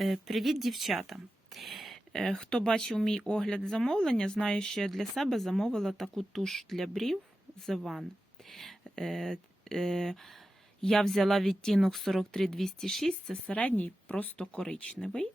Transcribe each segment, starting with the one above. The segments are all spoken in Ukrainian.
Е, Привіт, дівчата! Е, Хто бачив мій огляд замовлення, знає, що я для себе замовила таку туш для брів The One. Е, Я взяла відтінок 43206, це середній, просто коричневий.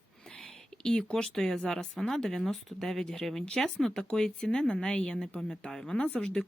І коштує зараз вона 99 гривень. Чесно, такої ціни на неї я не пам'ятаю. Вона завжди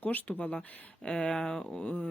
коштувала е,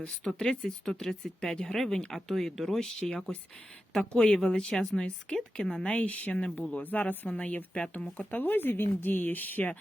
130-135 гривень, а то і дорожче. Якось такої величезної скидки на неї ще не було. Зараз вона є в п'ятому каталозі, він діє ще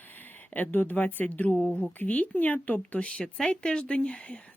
е, до 22 квітня, тобто ще цей тиждень.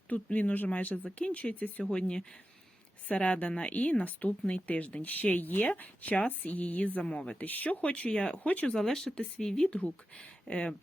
Тут він уже майже закінчується сьогодні. Середина і наступний тиждень. Ще є час її замовити. Що хочу я? Хочу залишити свій відгук. Е,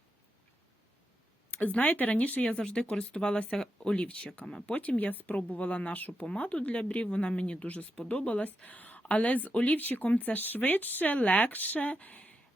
Знаєте, раніше я завжди користувалася олівчиками. Потім я спробувала нашу помаду для брів, вона мені дуже сподобалась. Але з олівчиком це швидше, легше,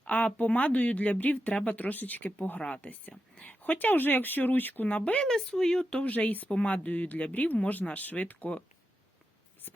а помадою для брів треба трошечки погратися. Хоча, вже якщо ручку набили свою, то вже і з помадою для брів можна швидко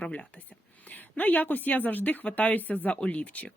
справлятися. Ну, якось я завжди хватаюся за олівчик.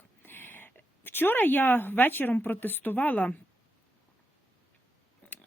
Вчора я вечором протестувала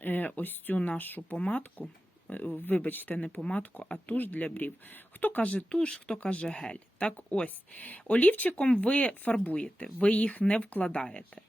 е, ось цю нашу помадку. Е, Вибачте, не помадку, а туш для брів. Хто каже туш, хто каже гель. Так ось, олівчиком ви фарбуєте, ви їх не вкладаєте.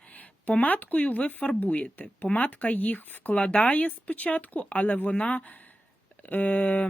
Помадкою ви фарбуєте. Помадка їх вкладає спочатку, але вона. Е,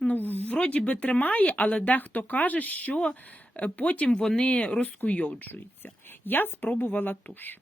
ну, вроді би тримає, але дехто каже, що е, потім вони розкуйовджуються. Я спробувала туш.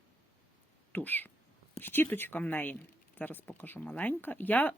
Туш. Щіточка в неї. Зараз покажу маленька. Я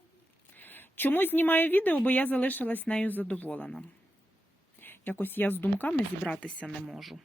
чому знімаю відео, бо я залишилась нею задоволена. Якось я з думками зібратися не можу.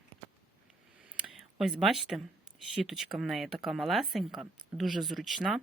Ось, бачите, щіточка в неї така малесенька, дуже зручна.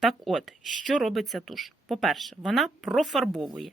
Так от, що робить ця туш? По-перше, вона профарбовує.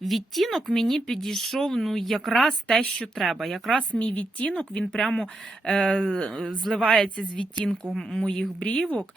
Відтінок мені підійшов ну, якраз те, що треба. Якраз мій відтінок він прямо е, зливається з відтінком моїх брівок.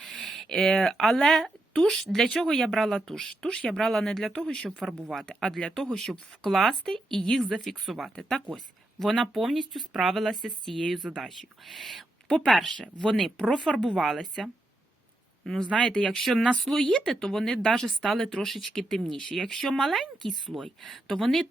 Е, але туш, для чого я брала туш? Туш я брала не для того, щоб фарбувати, а для того, щоб вкласти і їх зафіксувати. Так ось, вона повністю справилася з цією задачею. По-перше, вони профарбувалися. Ну, знаєте, якщо наслоїти, то вони навіть стали трошечки темніші. Якщо маленький слой, то вони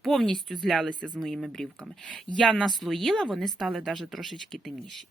повністю злялися з моїми брівками. Я наслоїла, вони стали навіть трошечки темніші.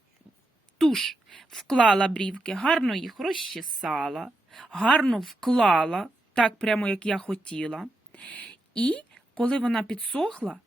Туш вклала брівки, гарно їх розчесала, гарно вклала, так прямо як я хотіла. І коли вона підсохла,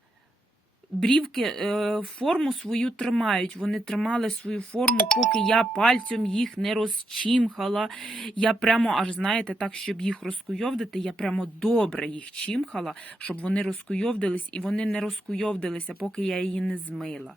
брівки е, форму свою тримають. Вони тримали свою форму, поки я пальцем їх не розчімхала. Я прямо, аж знаєте, так, щоб їх розкуйовдити, я прямо добре їх чімхала, щоб вони розкуйовдились, і вони не розкуйовдилися, поки я її не змила.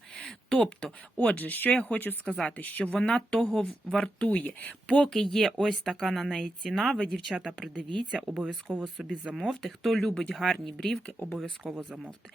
Тобто, отже, що я хочу сказати, що вона того вартує. Поки є ось така на неї ціна, ви, дівчата, придивіться, обов'язково собі замовте. Хто любить гарні брівки, обов'язково замовте.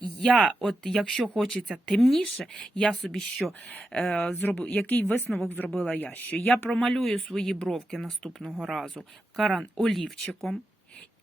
Я, от якщо хочеться темніше, я собі що е, зроб... який висновок зробила я? Що я промалюю свої бровки наступного разу каран олівчиком.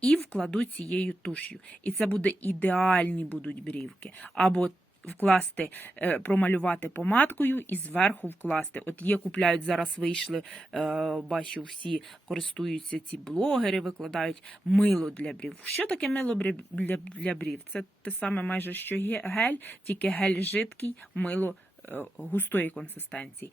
І вкладу цією туш'ю. І це буде ідеальні будуть брівки. Або вкласти, е, промалювати помадкою і зверху вкласти. От є, купляють, зараз вийшли, е, бачу, всі користуються ці блогери, викладають мило для брів. Що таке мило для, брів? Це те саме майже, що гель, тільки гель жидкий, мило е, густої консистенції.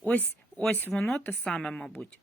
Ось, ось воно те саме, мабуть.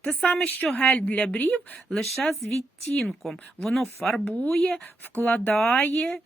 Те саме, що гель для брів, лише з відтінком. Воно фарбує, вкладає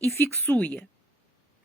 і фіксує.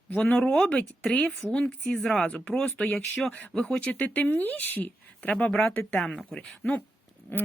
Воно робить три функції зразу. Просто якщо ви хочете темніші, треба брати темно-коричневий. Ну,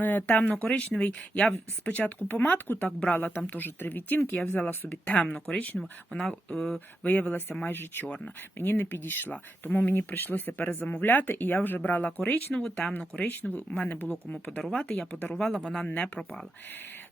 е, темно-коричневий. Я спочатку помадку так брала, там теж три відтінки. Я взяла собі темно-коричневу, вона е, виявилася майже чорна. Мені не підійшла. Тому мені прийшлося перезамовляти, і я вже брала коричневу, темно-коричневу. У мене було кому подарувати. Я подарувала, вона не пропала.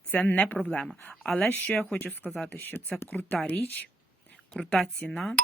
Це не проблема. Але що я хочу сказати, що це крута річ, крута ціна.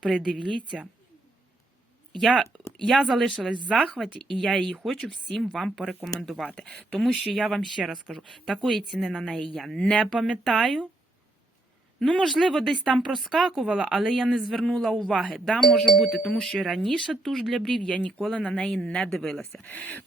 Придивіться. Я, я залишилась в захваті, і я її хочу всім вам порекомендувати. Тому що я вам ще раз кажу, такої ціни на неї я не пам'ятаю. Ну, можливо, десь там проскакувала, але я не звернула уваги. Да, може бути, тому що раніше туш для брів я ніколи на неї не дивилася.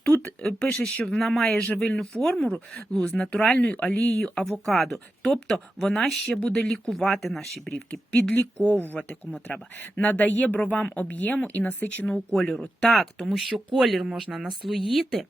Тут е, пише, що вона має живильну формулу з натуральною олією авокадо. Тобто вона ще буде лікувати наші брівки, підліковувати кому треба. Надає бровам об'єму і насиченого кольору. Так, тому що колір можна наслоїти.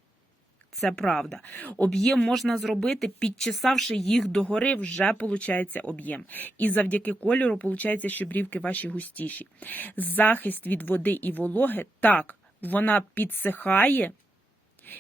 Це правда. Об'єм можна зробити, підчесавши їх догори, вже виходить об'єм. І завдяки кольору виходить, що брівки ваші густіші. Захист від води і вологи, так, вона підсихає.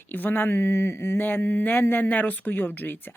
І вона не, не, не, не розкуйовджується.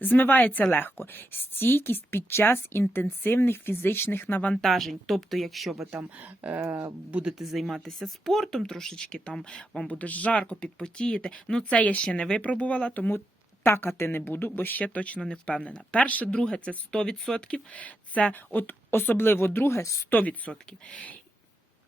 Змивається легко. Стійкість під час інтенсивних фізичних навантажень. Тобто, якщо ви там е, будете займатися спортом, трошечки там вам буде жарко, підпотієте. Ну, це я ще не випробувала, тому такати не буду, бо ще точно не впевнена. Перше, друге це 100%. Це от особливо друге 100%.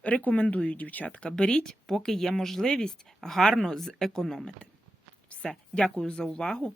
Рекомендую, дівчатка, беріть, поки є можливість гарно зекономити. Все, дякую за увагу.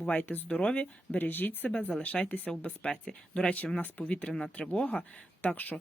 Бувайте здорові, бережіть себе, залишайтеся у безпеці. До речі, в нас повітряна тривога, так що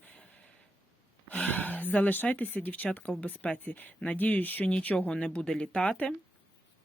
залишайтеся, дівчатка, в безпеці. Надіюсь, що нічого не буде літати.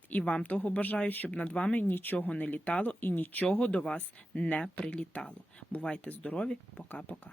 І вам того бажаю, щоб над вами нічого не літало і нічого до вас не прилітало. Бувайте здорові, пока-пока.